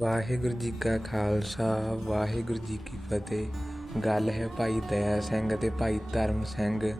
ਵਾਹਿਗੁਰੂ ਜੀ ਕਾ ਖਾਲਸਾ, ਵਾਹਿਗੁਰੂ ਜੀ ਕੀ ਫਤਿਹ। ਗੱਲ ਹੈ ਭਾਈ ਦਇਆ ਸਿੰਘ ਅਤੇ ਭਾਈ ਧਰਮ ਸਿੰਘ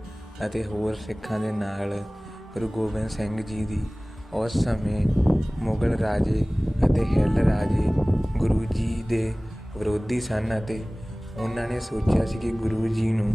ਅਤੇ ਹੋਰ ਸਿੱਖਾਂ ਦੇ ਨਾਲ, ਗੁਰੂ ਗੋਬਿੰਦ ਸਿੰਘ ਜੀ ਦੀ। ਉਸ ਸਮੇਂ ਮੁਗਲ ਰਾਜੇ ਅਤੇ ਹਿੱਲ ਰਾਜੇ ਗੁਰੂ ਜੀ ਦੇ ਵਿਰੋਧੀ ਸਨ ਅਤੇ ਉਹਨਾਂ ਨੇ ਸੋਚਿਆ ਸੀ ਕਿ ਗੁਰੂ ਜੀ ਨੂੰ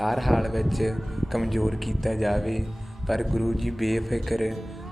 ਹਰ ਹਾਲ ਵਿੱਚ ਕਮਜ਼ੋਰ ਕੀਤਾ ਜਾਵੇ, ਪਰ ਗੁਰੂ ਜੀ ਬੇਫਿਕਰ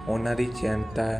ਉਹਨਾਂ ਦੀ ਚਿੰਤਾ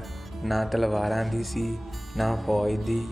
ਨਾ ਤਲਵਾਰਾਂ ਦੀ ਸੀ ਨਾ ਫੌਜ ਦੀ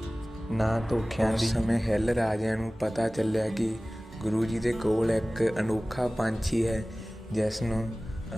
ਨਾ ਧੋਖਿਆਂ ਦੀ। ਸਮੇਂ ਹਿੱਲ ਰਾਜਿਆਂ ਨੂੰ ਪਤਾ ਚੱਲਿਆ ਕਿ ਗੁਰੂ ਜੀ ਦੇ ਕੋਲ ਇੱਕ ਅਨੋਖਾ ਪੰਛੀ ਹੈ ਜਿਸ ਨੂੰ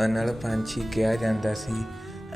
ਅਨਲ ਪੰਛੀ ਕਿਹਾ ਜਾਂਦਾ ਸੀ।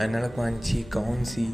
ਅਨਲ ਪੰਛੀ ਕੌਣ ਸੀ?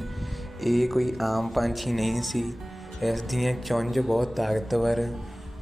ਇਹ ਕੋਈ ਆਮ ਪੰਛੀ ਨਹੀਂ ਸੀ। ਇਸ ਦੀਆਂ ਚੁੰਝ ਬਹੁਤ ਤਾਕਤਵਰ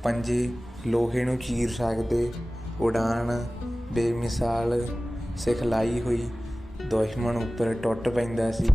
ਪੰਜੇ ਲੋਹੇ ਨੂੰ ਚੀਰ ਸਕਦੇ ਉਡਾਨ ਬੇਮਿਸਾਲ ਸਿਖਲਾਈ ਹੋਈ ਦੁਸ਼ਮਣ ਉੱਪਰ ਟੁੱਟ ਪੈਂਦਾ ਸੀ।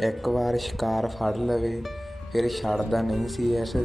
ਇੱਕ ਵਾਰ ਸ਼ਿਕਾਰ ਫੜ ਲਵੇ, ਫਿਰ ਛੱਡਦਾ ਨਹੀਂ ਸੀ ਇਸ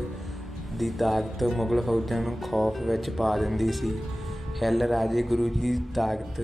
ਦੀ ਤਾਕਤ। ਮੁਗਲ ਫੌਜਾਂ ਨੂੰ ਖੌਫ ਵਿੱਚ ਪਾ ਦਿੰਦੀ ਸੀ। ਹਿੱਲ ਰਾਜੇ ਗੁਰੂ ਜੀ ਦੀ ਤਾਕਤ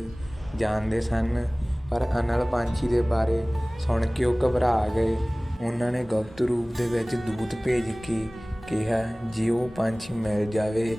ਜਾਣਦੇ ਸਨ, ਪਰ ਅਨਲ ਪੰਛੀ ਦੇ ਬਾਰੇ ਸੁਣ ਕੇ ਉਹ ਘਬਰਾ ਗਏ। ਉਹਨਾਂ ਨੇ ਗੁਪਤ ਰੂਪ ਦੇ ਵਿੱਚ ਦੂਤ ਭੇਜ ਕੇ ਕਿਹਾ, ਜੇ ਉਹ ਪੰਛੀ ਮਿਲ ਜਾਵੇ,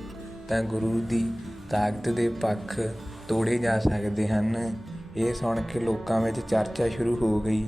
ਤਾਂ ਗੁਰੂ ਦੀ ਤਾਕਤ ਦੇ ਪੱਖ ਤੋੜੇ ਜਾ ਸਕਦੇ ਹਨ। ਇਹ ਸੁਣ ਕੇ ਲੋਕਾਂ ਵਿੱਚ ਚਰਚਾ ਸ਼ੁਰੂ ਹੋ ਗਈ।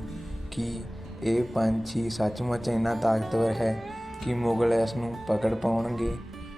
ਕਿ ਇਹ ਪੰਛੀ ਸੱਚਮੁੱਚ ਇੰਨਾ ਤਾਕਤਵਰ ਹੈ ਕਿ ਮੁਗਲ ਇਸ ਨੂੰ ਪਕੜ ਪਾਉਣਗੇ।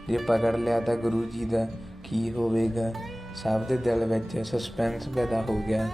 ਜੇ ਪਕੜ ਲਿਆ ਤਾਂ ਗੁਰੂ ਜੀ ਦਾ ਕੀ ਹੋਵੇਗਾ? ਸਭ ਦੇ ਦਿਲ ਵਿੱਚ ਸਸਪੈਂਸ ਪੈਦਾ ਹੋ ਗਿਆ।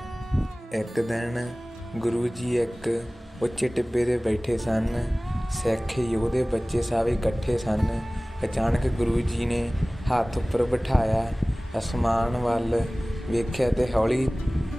ਇੱਕ ਦਿਨ ਗੁਰੂ ਜੀ ਇੱਕ ਉੱਚੇ ਟਿੱਬੇ ਤੇ ਬੈਠੇ ਸਨ। ਸਿੱਖ ਯੋਧੇ ਬੱਚੇ ਸਭ ਇਕੱਠੇ ਸਨ। ਅਚਾਨਕ ਗੁਰੂ ਜੀ ਨੇ ਹੱਥ ਉੱਪਰ ਬਿਠਾਇਆ। ਅਸਮਾਨ ਵੱਲ ਵੇਖਿਆ ਤੇ ਹੌਲੀ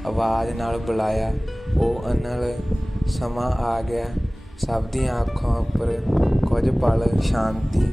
ਆਵਾਜ਼ ਨਾਲ ਬੁਲਾਇਆ। ਉਹ ਅਨਲ ਸਮਾਂ ਆ ਗਿਆ। ਸਭ ਦੀਆਂ ਅੱਖਾਂ ਉੱਪਰ ਕੁਝ ਪਲ ਸ਼ਾਂਤੀ,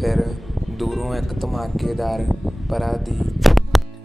ਫਿਰ ਦੂਰੋਂ ਇੱਕ ਧਮਾਕੇਦਾਰ ਪਰਾਦੀ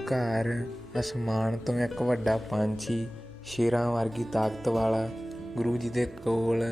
ਘਰ ਅਸਮਾਨ ਤੋਂ ਇੱਕ ਵੱਡਾ ਪੰਛੀ ਸ਼ੇਰਾਂ ਵਰਗੀ ਤਾਕਤ ਵਾਲਾ ਗੁਰੂ ਜੀ ਦੇ ਕੋਲ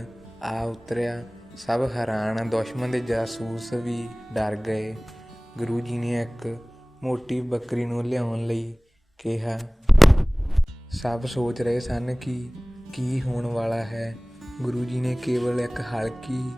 ਆ ਉਤਰਿਆ। ਸਭ ਹੈਰਾਨ, ਦੁਸ਼ਮਣ ਦੇ ਜਾਸੂਸ ਵੀ ਡਰ ਗਏ। ਗੁਰੂ ਜੀ ਨੇ ਇੱਕ ਮੋਟੀ ਬੱਕਰੀ ਨੂੰ ਲਿਆਉਣ ਲਈ ਕਿਹਾ ਸਭ ਸੋਚ ਰਹੇ ਸਨ ਕਿ ਕੀ ਹੋਣ ਵਾਲਾ ਹੈ। ਗੁਰੂ ਜੀ ਨੇ ਕੇਵਲ ਇੱਕ ਹਲਕੀ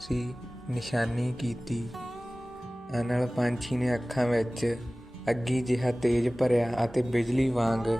ਸੀ ਨਿਸ਼ਾਨੀ ਕੀਤੀ। ਅਨਲ ਪੰਛੀ ਨੇ ਅੱਖਾਂ ਵਿੱਚ ਅੱਗੀ ਜਿਹਾ ਤੇਜ ਭਰਿਆ ਅਤੇ ਬਿਜਲੀ ਵਾਂਗ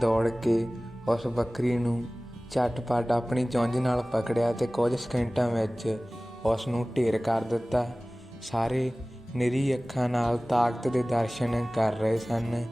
ਦੌੜ ਕੇ ਉਸ ਬੱਕਰੀ ਨੂੰ ਝਟਪਟ ਆਪਣੀ ਚੁੰਝ ਨਾਲ ਪਕੜਿਆ ਤੇ ਕੁਝ ਸਕਿੰਟਾਂ ਵਿੱਚ ਉਸ ਨੂੰ ਢੇਰ ਕਰ ਦਿੱਤਾ। ਸਾਰੇ ਨਿਰੀ ਅੱਖਾਂ ਨਾਲ ਤਾਕਤ ਦੇ ਦਰਸ਼ਨ ਕਰ ਰਹੇ ਸਨ।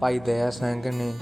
ਭਾਈ ਦਇਆ ਸਿੰਘ ਨੇ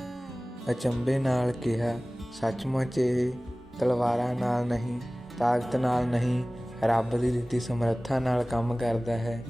ਅਚੰਬੇ ਨਾਲ ਕਿਹਾ, ਸੱਚਮੁੱਚ ਇਹ ਤਲਵਾਰਾਂ ਨਾਲ ਨਹੀਂ, ਤਾਕਤ ਨਾਲ ਨਹੀਂ, ਰੱਬ ਦੀ ਦਿੱਤੀ ਸਮਰੱਥਾ ਨਾਲ ਕੰਮ ਕਰਦਾ ਹੈ।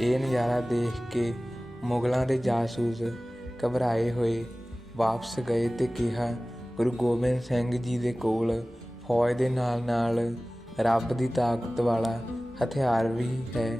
ਇਹ ਨਜ਼ਾਰਾ ਦੇਖ ਕੇ ਮੁਗਲਾਂ ਦੇ ਜਾਸੂਸ ਘਬਰਾਏ ਹੋਏ ਵਾਪਸ ਗਏ ਤੇ ਕਿਹਾ, ਗੁਰੂ ਗੋਬਿੰਦ ਸਿੰਘ ਜੀ ਦੇ ਕੋਲ ਫੌਜ ਦੇ ਨਾਲ ਨਾਲ ਰੱਬ ਦੀ ਤਾਕਤ ਵਾਲਾ ਹਥਿਆਰ ਵੀ ਹੈ।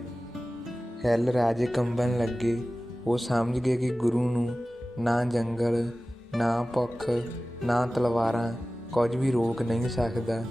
ਹਿੱਲ ਰਾਜੇ ਕੰਬਣ ਲੱਗੇ। ਉਹ ਸਮਝ ਗਏ ਕਿ ਗੁਰੂ ਨੂੰ ਨਾ ਜੰਗਲ ਨਾ ਭੁੱਖ, ਨਾ ਤਲਵਾਰਾਂ, ਕੁਝ ਵੀ ਰੋਕ ਨਹੀਂ ਸਕਦਾ।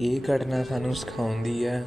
ਇਹ ਘਟਨਾ ਸਾਨੂੰ ਸਿਖਾਉਂਦੀ ਹੈ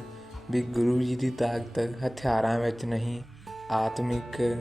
ਵੀ ਗੁਰੂ ਜੀ ਦੀ ਤਾਕਤ ਹਥਿਆਰਾਂ ਵਿੱਚ ਨਹੀਂ, ਆਤਮਿਕ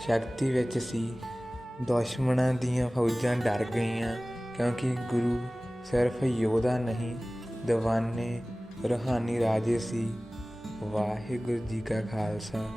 ਸ਼ਕਤੀ ਵਿੱਚ ਸੀ। ਦੁਸ਼ਮਣਾਂ ਦੀਆਂ ਫੌਜਾਂ ਡਰ ਗਈਆਂ ਕਿਉਂਕਿ ਗੁਰੂ ਸਿਰਫ ਯੋਧਾ ਨਹੀਂ, ਦੀਵਾਨੇ ਰੂਹਾਨੀ ਰਾਜੇ ਸੀ। ਵਾਹਿਗੁਰੂ ਜੀ ਕਾ ਖਾਲਸਾ,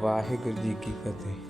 ਵਾਹਿਗੁਰੂ ਜੀ ਕੀ ਫਤਿਹ।